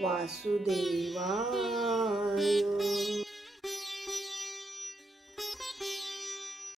वासुदेवाय